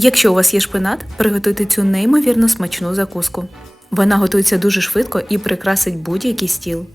Якщо у вас є шпинат, приготуйте цю неймовірно смачну закуску. Вона готується дуже швидко і прикрасить будь-який стіл.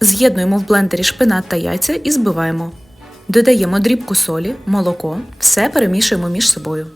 З'єднуємо в блендері шпинат та яйця і збиваємо. Додаємо дрібку солі, молоко, все перемішуємо між собою.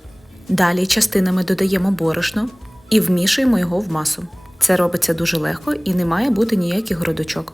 Далі частинами додаємо борошно і вмішуємо його в масу. Це робиться дуже легко і не має бути ніяких грудочок.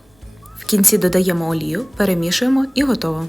В кінці додаємо олію, перемішуємо і готово.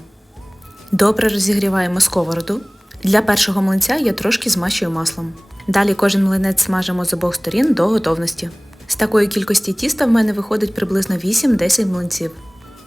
Добре розігріваємо сковороду. Для першого млинця я трошки змащую маслом. Далі кожен млинець смажимо з обох сторін до готовності. З такої кількості тіста в мене виходить приблизно 8-10 млинців.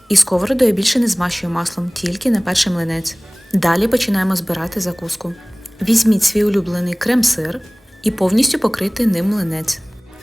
І сковороду я більше не змащую маслом, тільки на перший млинець. Далі починаємо збирати закуску. Візьміть свій улюблений крем-сир і повністю покрити ним млинець.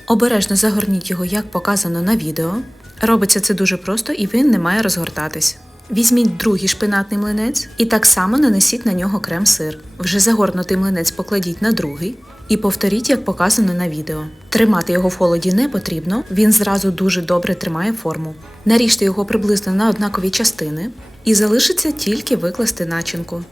Обережно загорніть його, як показано на відео. Робиться це дуже просто і він не має розгортатись. Візьміть другий шпинатний млинець і так само нанесіть на нього крем-сир. Вже загорнутий млинець покладіть на другий і повторіть, як показано на відео. Тримати його в холоді не потрібно, він зразу дуже добре тримає форму. Наріжте його приблизно на однакові частини і залишиться тільки викласти начинку.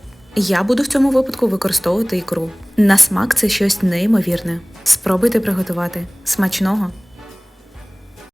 Я буду в цьому випадку використовувати ікру. На смак це щось неймовірне. Спробуйте приготувати. Смачного!